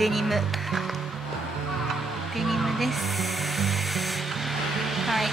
デニム。デニムです。はい。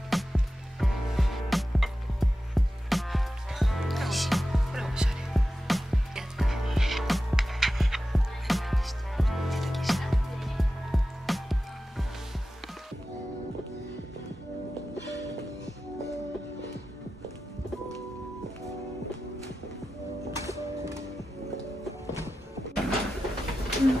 7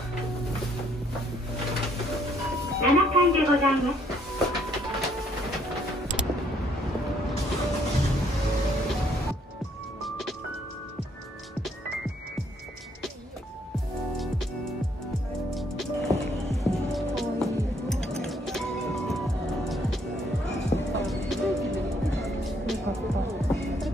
階でございます。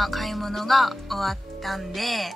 今買い物が終わったんで、え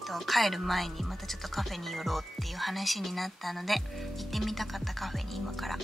ー、と帰る前にまたちょっとカフェに寄ろうっていう話になったので行ってみたかったカフェに今から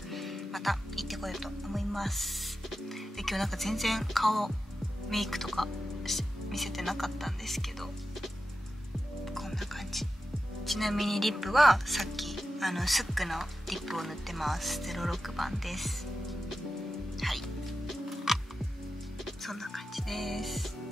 また行ってこようと思います。で今日なんか全然顔メイクとか見せてなかったんですけどこんな感じ。ちなみにリップはさっきあのスックのリップを塗ってます。06番です。はい。そんな感じです。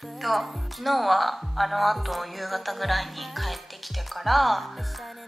昨日はあの後夕方ぐらいに帰ってきてから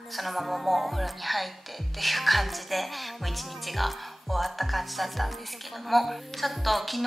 そのままもうお風呂に入ってっていう感じでもう一日が終わった感じだったんですけどもちょっと昨日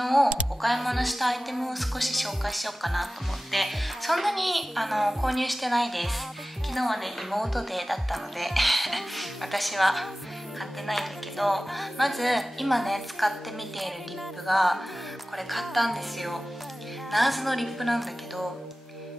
お買い物したアイテムを少し紹介しようかなと思ってそんなにあの購入してないです。昨日はね妹デーだったので 私は買ってないんだけどまず今ね使ってみているリップがこれ買ったんですよ。ナーズのリップなんだけど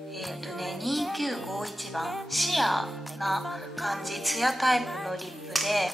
えっ、とね2951番シアーな感じツヤタイプのリップで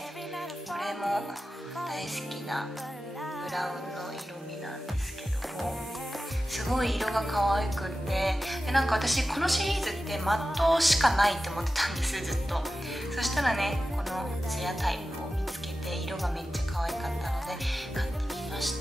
これも大好きなブラウンの色味なんですけどもすごい色が可愛くってでなんか私このシリーズってマットしかないって思ってたんですずっと。そしたらねこの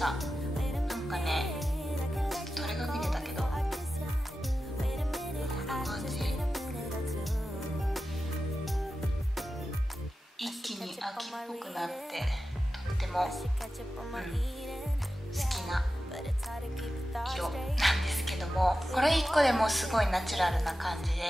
したなんかねちょっと取れかけてたけどこんな感じ。一気に秋っぽくなってとっても、うん、好きな色なんですけどもこれ1個でもすごいナチュラルな感じで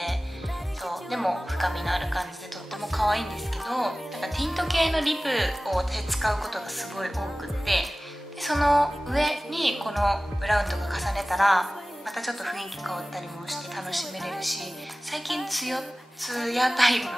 そうでも深みのある感じでとっても可愛いんですけどなんかティント系のリップを使うことがすごい多くってその上にこのブラウンとか重ねたらまたちょっと雰囲気変わったりもして楽しめれるし最近ツヤツヤタイプも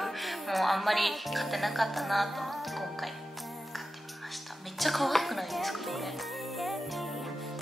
あんまり買ってなかったなと思って今回買ってみました。めっちゃ可愛くないですかこれ。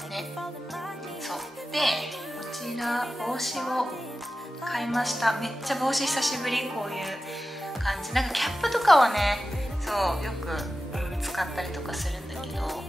ね。そう。でこちら帽子を買いました。めっちゃ帽子久しぶりこういう感じ。なんかキャップとかはねそうよく、使ったりとかするんだけど。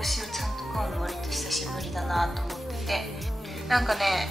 帽子をちゃんと買うの割と久しぶりだなと思ってて。なんかね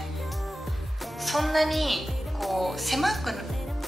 そんなにこう狭く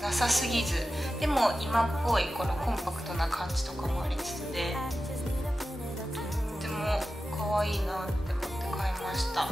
なさすぎずでも今っぽいこのコンパクトな感じとかもありつつで。とても可愛いなって思って買いました。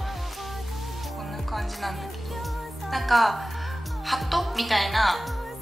こんな感じなんだけど。なんかハットみたいな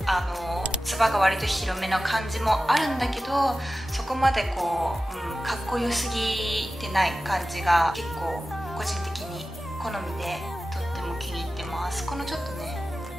あのつばが割と広めの感じもあるんだけどそこまでこう、うん、かっこよすぎてない感じが結構個人的に好みでとっても気に入ってます。このちょっとね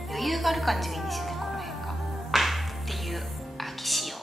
余裕がある感じがいいんですよねこの辺が。っていう秋仕様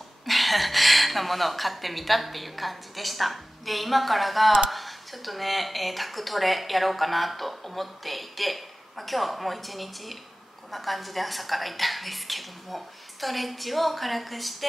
のものを買ってみたっていう感じでした。で今からがちょっとね、えー、タクトレやろうかなと思っていて、まあ、今日もう一日こんな感じで朝からいたんですけどもストレッチを軽くして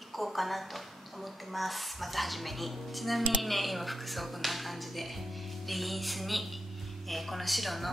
いこうかなと思ってます。まずはじめに。ちなみにね今服装こんな感じでレギンスに、えー、この白の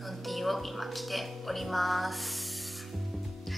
ロンティーを今着ております、は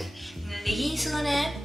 い、レギンスがね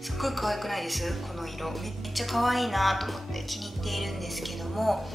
すっごい可愛くないです？この色。めっちゃ可愛いなと思って気に入っているんですけども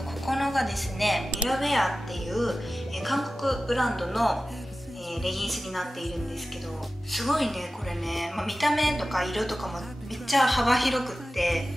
ここのがですねミラベアっていう、え、韓国ブランドの、え、レギンスになっているんですけどすごいねこれね、まあ、見た目とか色とかもめっちゃ幅広くって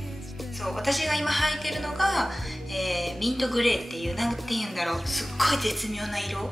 そう私が今履いてるのが、えー、ミントグレーっていう何て言うんだろう。すっごい絶妙な色、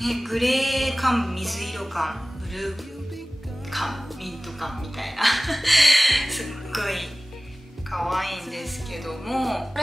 ね、グレー感水色感ブルー感ミント感みたいな。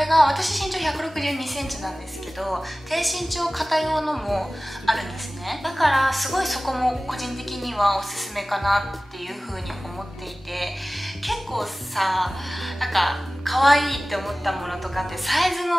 が私身長1 6 2センチなんですけど低身長型用のもあるんですね。だからすごいそこも個人的にはおすすめかなっていう風に思っていて結構さなんか可愛いって思ったものとかってサイズの、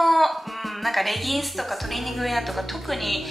うん、なんかレギンスとかトレーニングウェアとか特に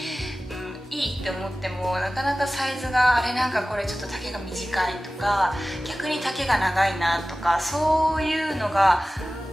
いいって思ってもなかなかサイズがあれなんかこれちょっと丈が短いとか逆に丈が長いなとかそういうのが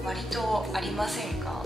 割とありませんか？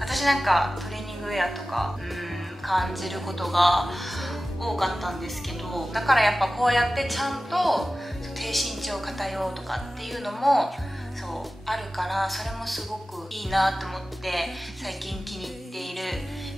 私なんかトレーニングウェアとかうん感じることが多かったんですけどだからやっぱこうやってちゃんと低身長型用とかっていうのもそうあるからそれもすごくいいなと思って最近気に入っている、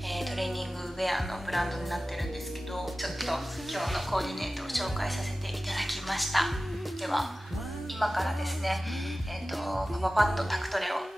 えー、トレーニングウェアのブランドになってるんですけどちょっと今日のコーディネートを紹介させていただきました。では今からですねえっ、ー、とパパパッとタクトレを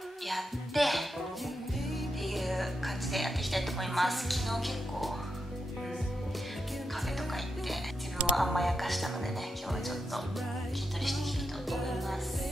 昨日結構、カフェとか行って自分を甘やかしたのでね今日はちょっと筋トレしていきたいと思います。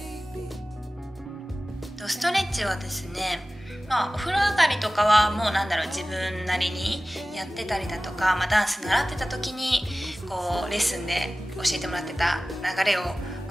ストレッチはですねまあ、お風呂上がりとかはもうなんだろう自分なりにやってたりだとか、まあ、ダンス習ってた時にこうレッスンで教えてもらってた流れを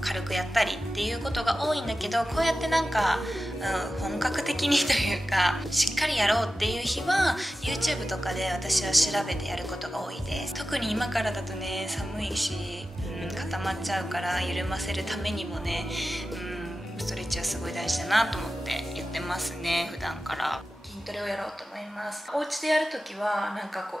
軽くやったりっていうことが多いんだけどこうやってなんか、うん、本格的にというかしっかりやろうっていう日は YouTube とかで私は調べてやることが多いです。特に今からだとね寒いし、うん、固まっちゃうから緩ませるためにもね、うん、ストレッチはすごい大事だなと思ってやってますね普段から。筋トレをやろうと思います。お家でやるときはなんかこう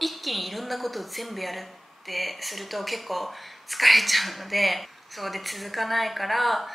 一気にいろんなことを全部やるってすると結構疲れちゃうのでそうで続かないから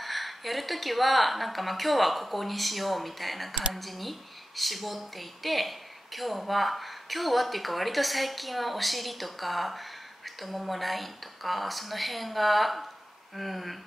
やるときはなんかまあ今日はここにしようみたいな感じに絞っていて今日は今日はっていうか割と最近はお尻とか太ももラインとかその辺がうん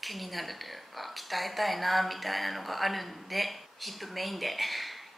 気になるというか鍛えたいなみたいなのがあるんでヒップメインで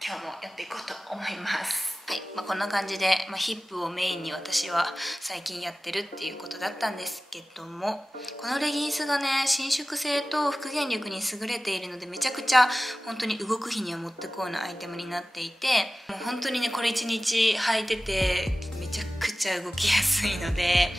今日もやっていこうと思います。はい、まあ、こんな感じで、まあ、ヒップをメインに私は最近やってるっていうことだったんですけどもこのレギンスがね伸縮性と復元力に優れているのでめちゃくちゃ本当に動く日にはもってこいのアイテムになっていてもう本当にねこれ1日履いててめちゃくちゃ動きやすいので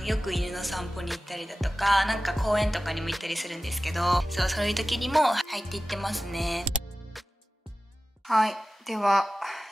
うんよく犬の散歩に行ったりだとかなんか公園とかにも行ったりするんですけどそうそういう時にも入っていってますね。はい。では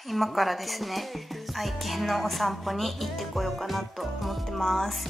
今からですね愛犬のお散歩に行ってこようかなと思ってます。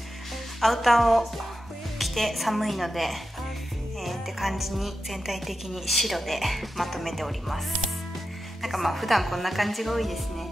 アウターを着て寒いので、えー、って感じに全体的に白でまとめております。なんかまあ普段こんな感じが多いですね。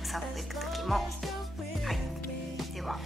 お散歩行く時も。はい。では。